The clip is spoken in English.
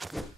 you